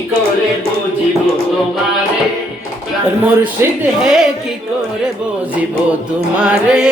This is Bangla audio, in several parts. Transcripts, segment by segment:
করে বুঝিব তোমারে? মুর্শিদ হে কি করে বুঝিব তোমারে?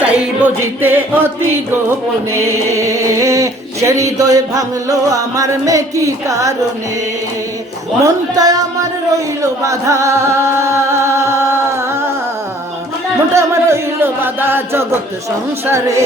চাইব জিতে অতি গোপনে। সে হৃদয় ভাঙলো আমার মে কি কারণে। মনটা আমার রইল বাধা। মনটা আমার রইল বাধা জগৎ সংসারে।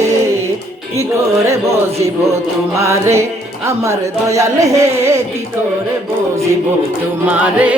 কি করে বসিব তোমারে? আমার দয়াল হে কি করে বসিব তোমারে?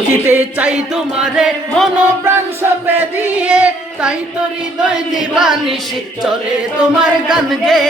বুঝিতে চাই তোমারে মন প্রাণ সপে দিয়ে। তাই তো হৃদয় দিবানিশি চলে তোমার গান গে।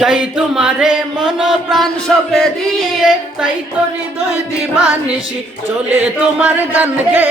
চাই তোমারে মন প্রাণ সপে দিয়ে। তাই তো হৃদয় দিবানিশি চলে তোমার গান গে।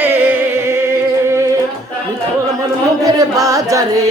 মুখের বাজারে,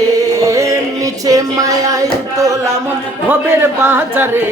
মিছে মায়াই তোলাম ভবের বাজারে।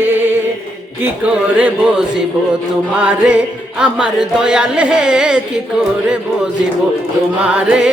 কি করে বসিব তোমারে? আমার দয়াল হে কি করে বসিব তোমারে?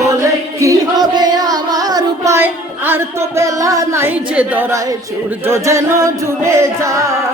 বলে? কি হবে আমার উপায়? আর তো বেলা নাই যে দরায়, সূর্য যেন ডুবে যায়।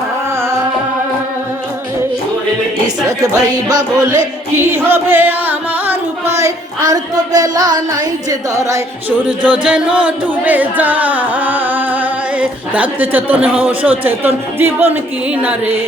ভাইবা বলে কি হবে আমার উপায়? আর তো বেলা নাই যে দরায়, সূর্য যেন ডুবে যায়। থাকতে চেতন হো সচেতন, জীবন কি না রে?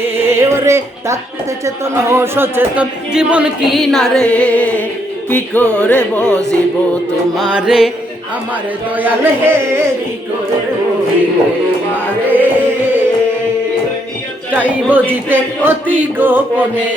ওরে থাকতে চেতন হো সচেতন, জীবন কি না রে? কি করে বসিব তোমারে? আমার দয়াল হে, কি করে বসিব তোমারে? চাইব জিতে অতি গোপনে।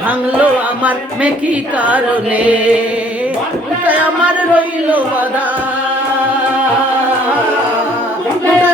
ভাঙলো আমার মেকি কারণে। আমার রইল বাধা।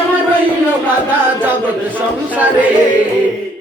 আমার রইল বাধা জগৎ সংসারে।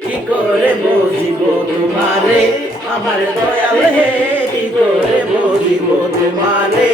কি করে বসিব তোমারে? আমার দয়াল হে, কি করে বলিব তোমারে?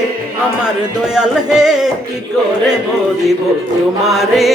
আমার দয়াল হে, কি করে বলিব তোমারে?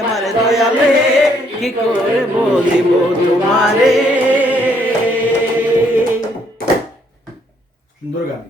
আমার দয়াল হে, কি করে বলিব তোমারে? সুন্দর গান।